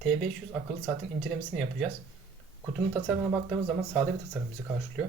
T500 akıllı saatin incelemesini yapacağız. Kutunun tasarımına baktığımız zaman sade bir tasarım bizi karşılıyor.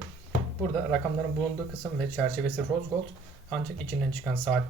Burada rakamların bulunduğu kısım ve çerçevesi rose gold ancak içinden çıkan saat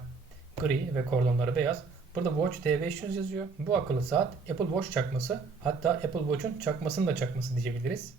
gri ve kordonları beyaz. Burada Watch T500 yazıyor. Bu akıllı saat Apple Watch çakması hatta Apple Watch'un çakmasının da çakması diyebiliriz.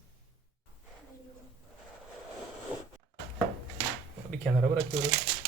Bunu bir kenara bırakıyoruz.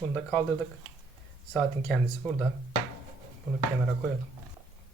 Bunu da kaldırdık. Saatin kendisi burada. Bunu kenara koyalım.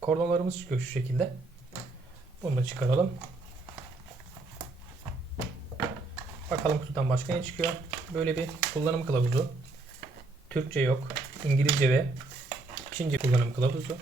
Kordonlarımız çıkıyor şu şekilde. Bunu da çıkaralım. Bakalım kutudan başka ne çıkıyor. Böyle bir kullanım kılavuzu. Türkçe yok. İngilizce ve Çince kullanım kılavuzu.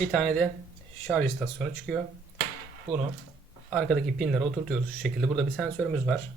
Bir tane de şarj istasyonu çıkıyor. Bunu arkadaki pinlere oturtuyoruz şu şekilde. Burada bir sensörümüz var.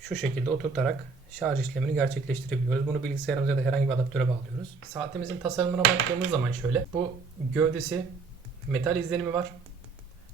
Şu şekilde oturtarak şarj işlemini gerçekleştirebiliyoruz. Bunu bilgisayarımıza da herhangi bir adaptöre bağlıyoruz. Saatimizin tasarımına baktığımız zaman şöyle. Bu gövdesi metal izlenimi var.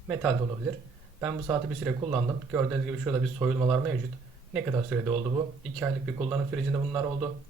Metal de olabilir. Ben bu saati bir süre kullandım. Gördüğünüz gibi şurada bir soyulmalar mevcut. Ne kadar sürede oldu bu? 2 aylık bir kullanım sürecinde bunlar oldu.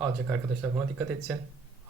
Alacak arkadaşlar buna dikkat etsin.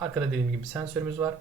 Arkada dediğim gibi sensörümüz var.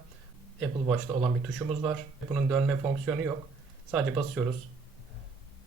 Apple Watch'ta olan bir tuşumuz var. Bunun dönme fonksiyonu yok. Sadece basıyoruz.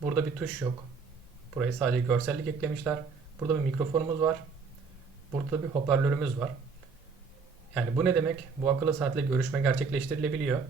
Burada bir tuş yok. Buraya sadece görsellik eklemişler. Burada bir mikrofonumuz var. Burada da bir hoparlörümüz var. Yani bu ne demek? Bu akıllı saatle görüşme gerçekleştirilebiliyor.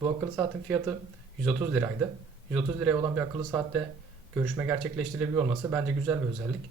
Bu akıllı saatin fiyatı 130 liraydı. 130 liraya olan bir akıllı saatte görüşme gerçekleştirilebiliyor olması bence güzel bir özellik.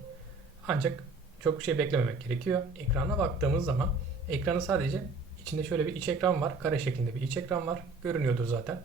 Ancak çok bir şey beklememek gerekiyor. Ekrana baktığımız zaman ekranı sadece içinde şöyle bir iç ekran var. Kare şeklinde bir iç ekran var. Görünüyordur zaten.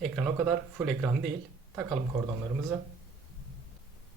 Ekran o kadar full ekran değil. Takalım kordonlarımızı.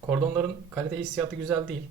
Kordonların kalite hissiyatı güzel değil.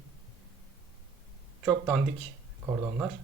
Çok dandik kordonlar.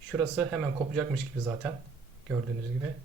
Şurası hemen kopacakmış gibi zaten. Gördüğünüz gibi.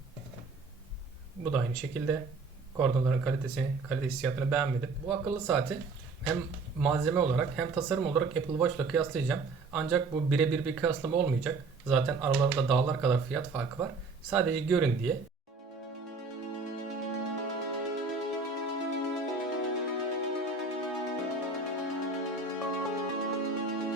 Bu da aynı şekilde. Kordonların kalitesini, kalite hissiyatını beğenmedim. Bu akıllı saati hem malzeme olarak hem tasarım olarak Apple Watch ile kıyaslayacağım. Ancak bu birebir bir kıyaslama olmayacak. Zaten aralarında dağlar kadar fiyat farkı var. Sadece görün diye.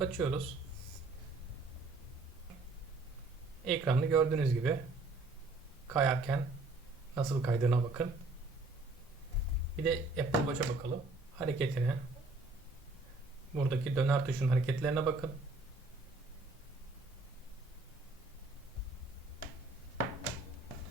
Basarak açıyoruz. Gördüğünüz gibi kayarken nasıl kaydığına bakın. Bir de Apple Watch'a bakalım. Hareketine. Buradaki döner tuşun hareketlerine bakın.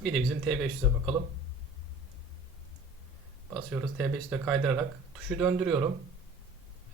Bir de bizim T500'e bakalım. Basıyoruz T500'e kaydırarak tuşu döndürüyorum.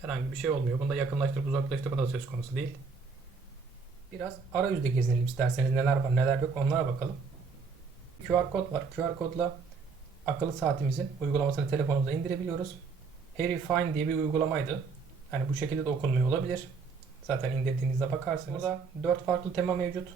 Herhangi bir şey olmuyor. Bunda yakınlaştırıp uzaklaştırma da söz konusu değil. Biraz arayüzde gezinelim isterseniz. Neler var neler yok onlara bakalım. QR kod var. QR kodla akıllı saatimizin uygulamasını telefonumuza indirebiliyoruz. Harry Fine diye bir uygulamaydı. Yani bu şekilde de okunmuyor olabilir. Zaten indirdiğinizde bakarsınız. Burada 4 farklı tema mevcut.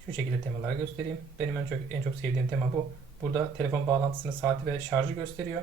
Şu şekilde temaları göstereyim. Benim en çok en çok sevdiğim tema bu. Burada telefon bağlantısını, saati ve şarjı gösteriyor.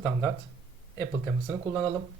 Standart Apple temasını kullanalım.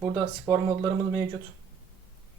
Burada spor modlarımız mevcut.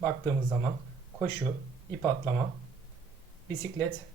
Baktığımız zaman koşu, ip atlama, bisiklet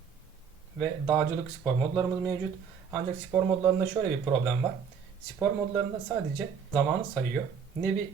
ve dağcılık spor modlarımız mevcut. Ancak spor modlarında şöyle bir problem var. Spor modlarında sadece zamanı sayıyor. Ne bir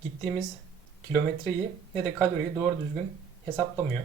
gittiğimiz kilometreyi ne de kaloriyi doğru düzgün hesaplamıyor.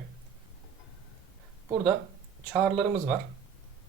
Burada çağrılarımız var.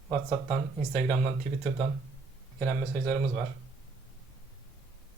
WhatsApp'tan, Instagram'dan, Twitter'dan gelen mesajlarımız var.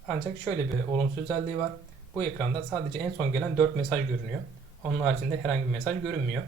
Ancak şöyle bir olumsuz özelliği var. Bu ekranda sadece en son gelen 4 mesaj görünüyor. Onun haricinde herhangi bir mesaj görünmüyor.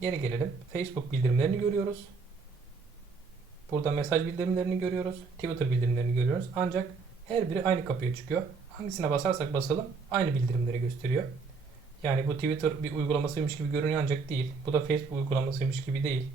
Geri gelelim. Facebook bildirimlerini görüyoruz. Burada mesaj bildirimlerini görüyoruz. Twitter bildirimlerini görüyoruz. Ancak her biri aynı kapıya çıkıyor. Hangisine basarsak basalım aynı bildirimleri gösteriyor. Yani bu Twitter bir uygulamasıymış gibi görünüyor ancak değil. Bu da Facebook uygulamasıymış gibi değil.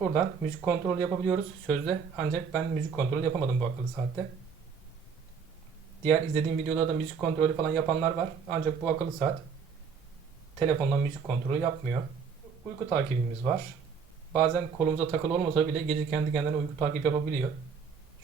Buradan müzik kontrolü yapabiliyoruz sözde. Ancak ben müzik kontrolü yapamadım bu akıllı saatte. Diğer izlediğim videolarda müzik kontrolü falan yapanlar var. Ancak bu akıllı saat telefondan müzik kontrolü yapmıyor. Uyku takibimiz var. Bazen kolumuza takılı olmasa bile gece kendi kendine uyku takip yapabiliyor.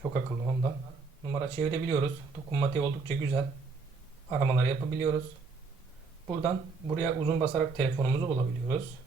Çok akıllı ondan. Numara çevirebiliyoruz. Dokunmatiği oldukça güzel. Aramaları yapabiliyoruz. Buradan buraya uzun basarak telefonumuzu bulabiliyoruz.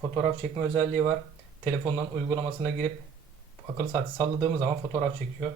Fotoğraf çekme özelliği var. Telefondan uygulamasına girip akıllı saati salladığımız zaman fotoğraf çekiyor.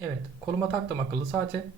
Evet, koluma taktım akıllı saati.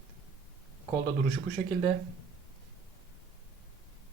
Kolda duruşu bu şekilde.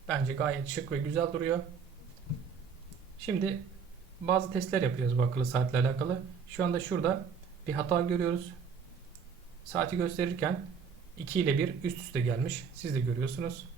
Bence gayet şık ve güzel duruyor. Şimdi bazı testler yapacağız bu akıllı saatle alakalı. Şu anda şurada bir hata görüyoruz. Saati gösterirken 2 ile 1 üst üste gelmiş. Siz de görüyorsunuz.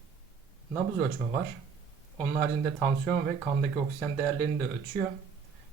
Nabız ölçme var. Onun haricinde tansiyon ve kandaki oksijen değerlerini de ölçüyor.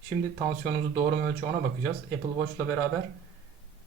Şimdi tansiyonumuzu doğru mu ölçüyor ona bakacağız. Apple Watch ile beraber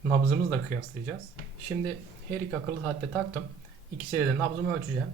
nabzımızı da kıyaslayacağız. Şimdi her iki akıllı saatte taktım. İkisiyle de nabzımı ölçeceğim.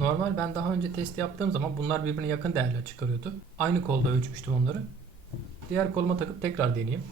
Normal ben daha önce test yaptığım zaman bunlar birbirine yakın değerler çıkarıyordu. Aynı kolda ölçmüştüm onları. Diğer koluma takıp tekrar deneyeyim.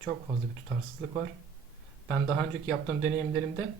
Çok fazla bir tutarsızlık var. Ben daha önceki yaptığım deneyimlerimde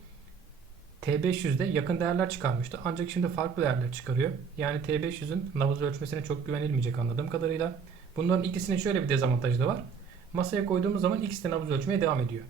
T500'de yakın değerler çıkarmıştı. Ancak şimdi farklı değerler çıkarıyor. Yani T500'ün nabız ölçmesine çok güvenilmeyecek anladığım kadarıyla. Bunların ikisinin şöyle bir dezavantajı da var. Masaya koyduğumuz zaman ikisi de nabız ölçmeye devam ediyor.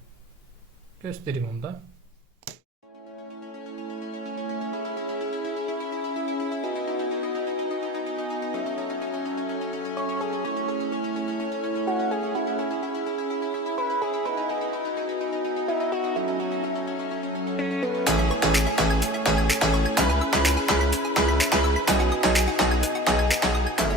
Göstereyim onu da.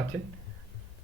Saatin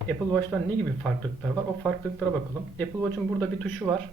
Apple Watch'tan ne gibi farklılıklar var? O farklılıklara bakalım. Apple Watch'un burada bir tuşu var.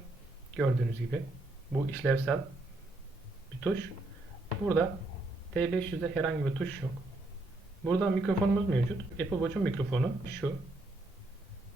Gördüğünüz gibi. Bu işlevsel bir tuş. Burada T500'de herhangi bir tuş yok. Burada mikrofonumuz mevcut. Apple Watch'un mikrofonu şu.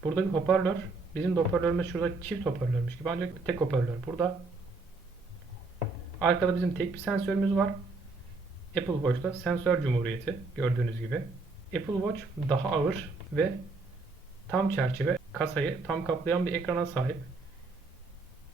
Burada bir hoparlör. Bizim de hoparlörümüz şurada çift hoparlörmüş gibi ancak tek hoparlör burada. Arkada bizim tek bir sensörümüz var. Apple Watch'ta sensör cumhuriyeti gördüğünüz gibi. Apple Watch daha ağır ve tam çerçeve kasayı tam kaplayan bir ekrana sahip.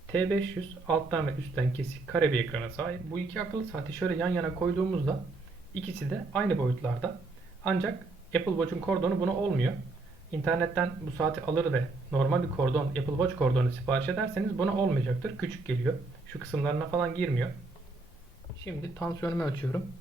T500 alttan ve üstten kesik kare bir ekrana sahip. Bu iki akıllı saati şöyle yan yana koyduğumuzda ikisi de aynı boyutlarda. Ancak Apple Watch'un kordonu buna olmuyor. İnternetten bu saati alır ve normal bir kordon, Apple Watch kordonu sipariş ederseniz buna olmayacaktır. Küçük geliyor. Şu kısımlarına falan girmiyor. Şimdi tansiyonumu ölçüyorum.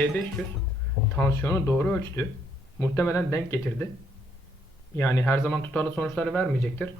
T500 tansiyonu doğru ölçtü. Muhtemelen denk getirdi. Yani her zaman tutarlı sonuçları vermeyecektir.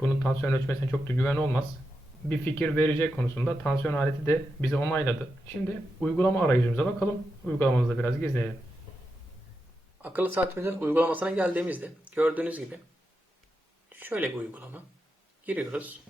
Bunun tansiyon ölçmesine çok da güven olmaz. Bir fikir verecek konusunda tansiyon aleti de bize onayladı. Şimdi uygulama arayüzümüze bakalım. Uygulamamızda biraz gezelim. Akıllı saatimizin uygulamasına geldiğimizde gördüğünüz gibi şöyle bir uygulama. Giriyoruz.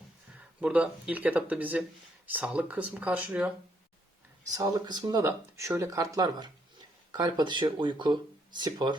Burada ilk etapta bizi sağlık kısmı karşılıyor. Sağlık kısmında da şöyle kartlar var. kalp atışı, uyku, spor,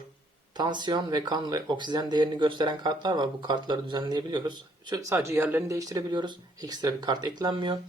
tansiyon ve kan ve oksijen değerini gösteren kartlar var. Bu kartları düzenleyebiliyoruz. Sadece yerlerini değiştirebiliyoruz. Ekstra bir kart eklenmiyor.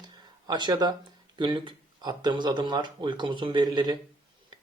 Aşağıda günlük attığımız adımlar, uykumuzun verileri,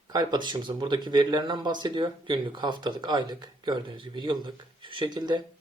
kalp atışımızın buradaki verilerinden bahsediyor. Günlük, haftalık, aylık, gördüğünüz gibi yıllık şu şekilde.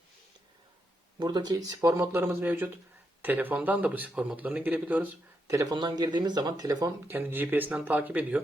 Buradaki spor modlarımız mevcut. Telefondan da bu spor modlarına girebiliyoruz. Telefondan girdiğimiz zaman telefon kendi GPS'inden takip ediyor.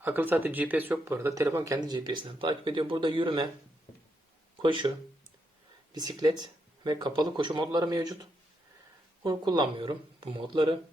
Akıllı saatte GPS yok bu arada. Telefon kendi GPS'inden takip ediyor. Burada yürüme, koşu, bisiklet ve kapalı koşu modları mevcut. Bunu kullanmıyorum bu modları.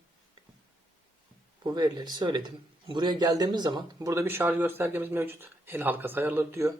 Bu verileri söyledim. Buraya geldiğimiz zaman burada bir şarj göstergemiz mevcut. El halkası ayarları diyor.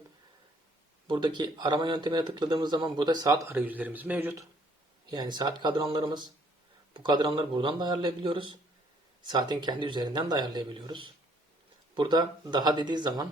Buradaki arama yöntemine tıkladığımız zaman burada saat arayüzlerimiz mevcut. Yani saat kadranlarımız. Bu kadranları buradan da ayarlayabiliyoruz. Saatin kendi üzerinden de ayarlayabiliyoruz. Burada daha dediği zaman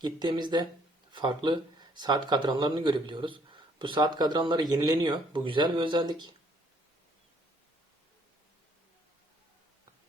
gittiğimizde farklı saat kadranlarını görebiliyoruz. Bu saat kadranları yenileniyor. Bu güzel bir özellik.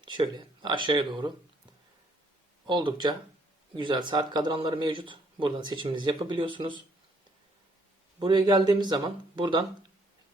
Şöyle aşağıya doğru oldukça güzel saat kadranları mevcut. Buradan seçiminizi yapabiliyorsunuz. Buraya geldiğimiz zaman buradan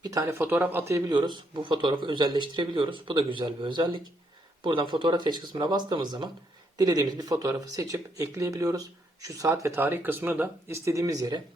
bir tane fotoğraf atayabiliyoruz. Bu fotoğrafı özelleştirebiliyoruz. Bu da güzel bir özellik. Buradan fotoğraf seç kısmına bastığımız zaman dilediğimiz bir fotoğrafı seçip ekleyebiliyoruz. Şu saat ve tarih kısmını da istediğimiz yere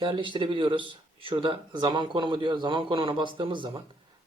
yerleştirebiliyoruz. Şurada zaman konumu diyor. Zaman konumuna bastığımız zaman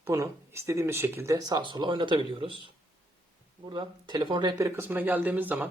bunu istediğimiz şekilde sağa sola oynatabiliyoruz. Burada telefon rehberi kısmına geldiğimiz zaman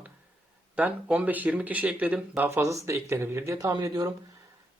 ben 15-20 kişi ekledim. Daha fazlası da eklenebilir diye tahmin ediyorum.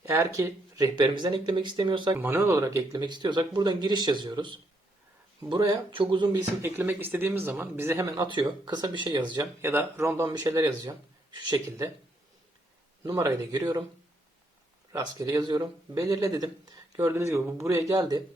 Eğer ki rehberimizden eklemek istemiyorsak, manuel olarak eklemek istiyorsak buradan giriş yazıyoruz. Buraya çok uzun bir isim eklemek istediğimiz zaman bize hemen atıyor. Kısa bir şey yazacağım ya da random bir şeyler yazacağım. Şu şekilde. Numarayı da giriyorum. Rastgele yazıyorum. Belirle dedim. Gördüğünüz gibi bu buraya geldi.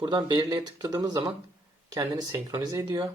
Buradan belirleye tıkladığımız zaman kendini senkronize ediyor.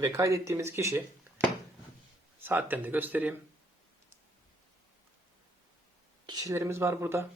Ve kaydettiğimiz kişi saatten de göstereyim. Kişilerimiz var burada.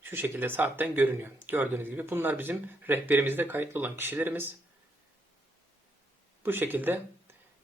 Şu şekilde saatten görünüyor. Gördüğünüz gibi bunlar bizim rehberimizde kayıtlı olan kişilerimiz. Bu şekilde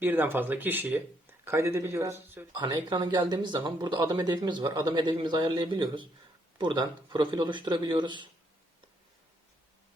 birden fazla kişiyi kaydedebiliyoruz. Ana ekrana geldiğimiz zaman burada adım hedefimiz var. Adım hedefimizi ayarlayabiliyoruz. Buradan profil oluşturabiliyoruz.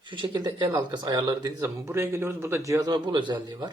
Şu şekilde el halkası ayarları dediği zaman buraya geliyoruz. Burada cihazıma bul özelliği var.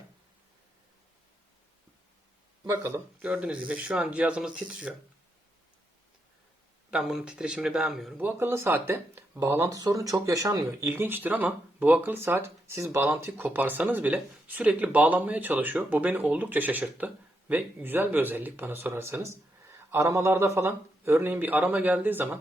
Bakalım. Gördüğünüz gibi şu an cihazımız titriyor. Ben bunun titreşimini beğenmiyorum. Bu akıllı saatte bağlantı sorunu çok yaşanmıyor. İlginçtir ama bu akıllı saat siz bağlantıyı koparsanız bile sürekli bağlanmaya çalışıyor. Bu beni oldukça şaşırttı ve güzel bir özellik bana sorarsanız. Aramalarda falan örneğin bir arama geldiği zaman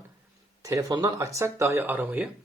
telefondan açsak dahi aramayı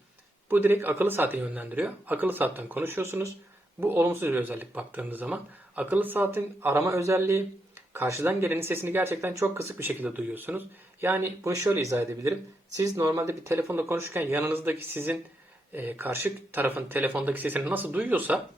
bu direkt akıllı saate yönlendiriyor. Akıllı saatten konuşuyorsunuz. Bu olumsuz bir özellik baktığımız zaman. Akıllı saatin arama özelliği karşıdan gelenin sesini gerçekten çok kısık bir şekilde duyuyorsunuz. Yani bunu şöyle izah edebilirim. Siz normalde bir telefonda konuşurken yanınızdaki sizin e, karşı tarafın telefondaki sesini nasıl duyuyorsa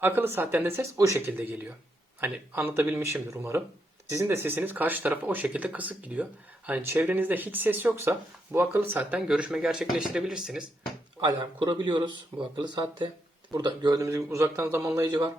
akıllı saatten de ses o şekilde geliyor. Hani anlatabilmişimdir umarım. Sizin de sesiniz karşı tarafa o şekilde kısık gidiyor. Hani çevrenizde hiç ses yoksa bu akıllı saatten görüşme gerçekleştirebilirsiniz. Alarm kurabiliyoruz bu akıllı saatte. Burada gördüğümüz gibi uzaktan zamanlayıcı var.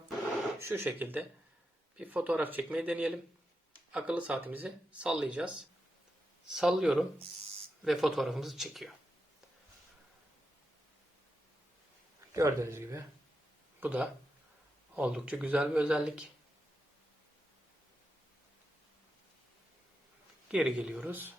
Şu şekilde bir fotoğraf çekmeyi deneyelim. Akıllı saatimizi sallayacağız. Sallıyorum ve fotoğrafımızı çekiyor. Gördüğünüz gibi bu da oldukça güzel bir özellik. Geri geliyoruz.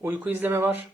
Uyku izleme var.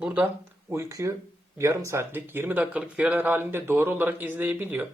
Burada uykuyu yarım saatlik, 20 dakikalık vireler halinde doğru olarak izleyebiliyor.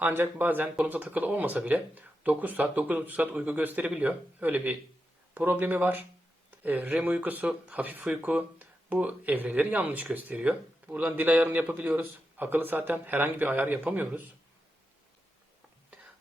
Ancak bazen kolumuza takılı olmasa bile 9 saat, 9,5 saat uyku gösterebiliyor. Öyle bir problemi var. E, REM uykusu, hafif uyku bu evreleri yanlış gösteriyor. Buradan dil ayarını yapabiliyoruz. Akıllı saatten herhangi bir ayar yapamıyoruz.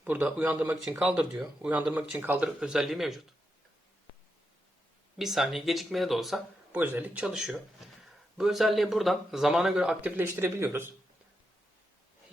Burada uyandırmak için kaldır diyor. Uyandırmak için kaldır özelliği mevcut. Bir saniye gecikmeye de olsa bu özellik çalışıyor. Bu özelliği buradan zamana göre aktifleştirebiliyoruz.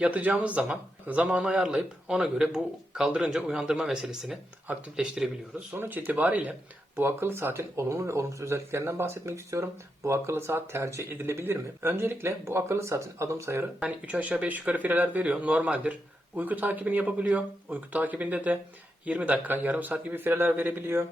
Yatacağımız zaman zamanı ayarlayıp ona göre bu kaldırınca uyandırma meselesini aktifleştirebiliyoruz. Sonuç itibariyle bu akıllı saatin olumlu ve olumsuz özelliklerinden bahsetmek istiyorum. Bu akıllı saat tercih edilebilir mi? Öncelikle bu akıllı saatin adım sayarı yani 3 aşağı 5 yukarı fireler veriyor. Normaldir. Uyku takibini yapabiliyor. Uyku takibinde de 20 dakika, yarım saat gibi fireler verebiliyor.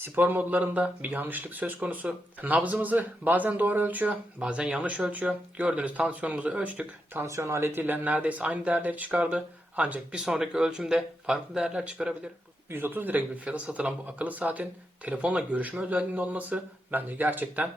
Spor modlarında bir yanlışlık söz konusu. Nabzımızı bazen doğru ölçüyor, bazen yanlış ölçüyor. Gördüğünüz tansiyonumuzu ölçtük. Tansiyon aletiyle neredeyse aynı değerleri çıkardı. Ancak bir sonraki ölçümde farklı değerler çıkarabilir. 130 lira gibi fiyata satılan bu akıllı saatin telefonla görüşme özelliğinin olması bence gerçekten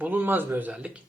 bulunmaz bir özellik.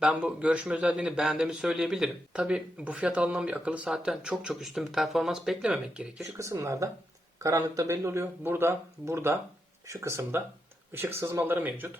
Ben bu görüşme özelliğini beğendiğimi söyleyebilirim. Tabi bu fiyat alınan bir akıllı saatten çok çok üstün bir performans beklememek gerekir. Şu kısımlarda karanlıkta belli oluyor. Burada, burada, şu kısımda ışık sızmaları mevcut.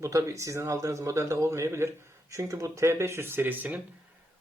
Bu tabi sizin aldığınız modelde olmayabilir. Çünkü bu T500 serisinin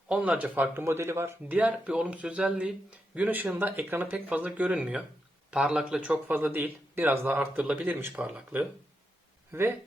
onlarca farklı modeli var. Diğer bir olumsuz özelliği gün ışığında ekranı pek fazla görünmüyor. Parlaklığı çok fazla değil. Biraz daha arttırılabilirmiş parlaklığı. Ve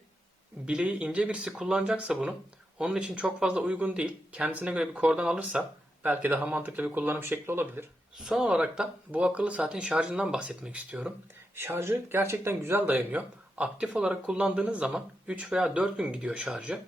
bileği ince birisi kullanacaksa bunu onun için çok fazla uygun değil. Kendisine göre bir kordan alırsa belki daha mantıklı bir kullanım şekli olabilir. Son olarak da bu akıllı saatin şarjından bahsetmek istiyorum. Şarjı gerçekten güzel dayanıyor. Aktif olarak kullandığınız zaman 3 veya 4 gün gidiyor şarjı.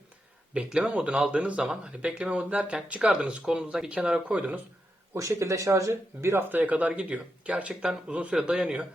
Bekleme modunu aldığınız zaman hani bekleme modu derken çıkardınız kolunuzdan bir kenara koydunuz. O şekilde şarjı bir haftaya kadar gidiyor. Gerçekten uzun süre dayanıyor.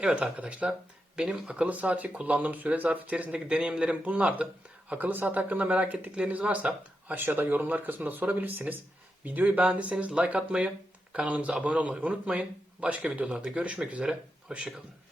Evet arkadaşlar benim akıllı saati kullandığım süre zarfı içerisindeki deneyimlerim bunlardı. Akıllı saat hakkında merak ettikleriniz varsa aşağıda yorumlar kısmında sorabilirsiniz. Videoyu beğendiyseniz like atmayı, kanalımıza abone olmayı unutmayın. Başka videolarda görüşmek üzere. Hoşçakalın.